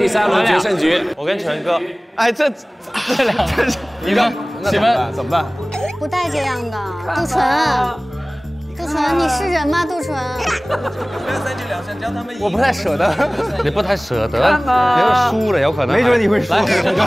第三轮决胜局，我跟陈哥，哎，这这两个，你们你们？怎么办？不带这样的，杜淳，杜淳，你是人吗？杜淳，我不太舍得，你不太舍得，你要输了有可能，没准你会输。来陈哥，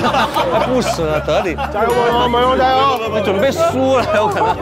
不舍得你，加油，萌萌加油！你准备输了有可能。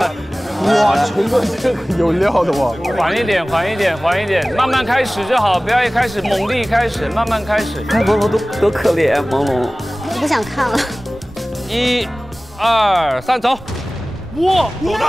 哇，陈哥这个有料的哇！缓一点，缓一点，缓一点，慢慢开始就好，不要一开始猛力开始，慢慢开始。看朦胧多多可怜，朦胧。我不想看了。一、二、三，走！哇，走的，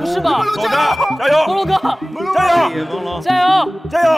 不是吧？走的，加油！朦胧哥，加油！加油，加油！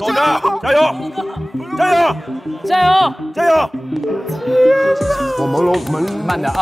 走着，加油！加油！加油！加油！我朦胧朦慢点啊。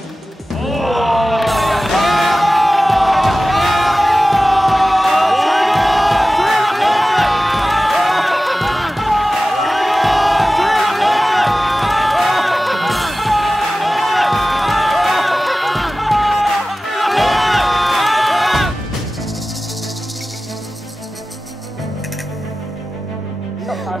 essa.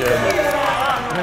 Yeah.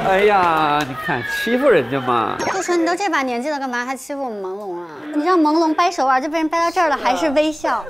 哎呀，你看欺负人家嘛。杜淳，你都这把年纪了，干嘛还欺负我们朦胧啊？你让朦胧掰手腕，就被人掰到这儿了，还是微笑。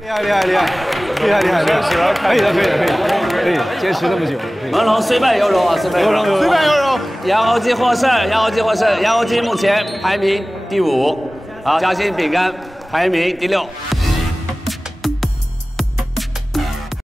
厉害厉害厉害厉害厉害！坚持了，可以的可以的可以的可以，坚持那么久。朦胧虽败犹荣啊，虽败犹荣。虽败犹荣。杨欧基获胜，杨欧基获胜，杨欧基目前排名第五，好，夹心饼干排名第六。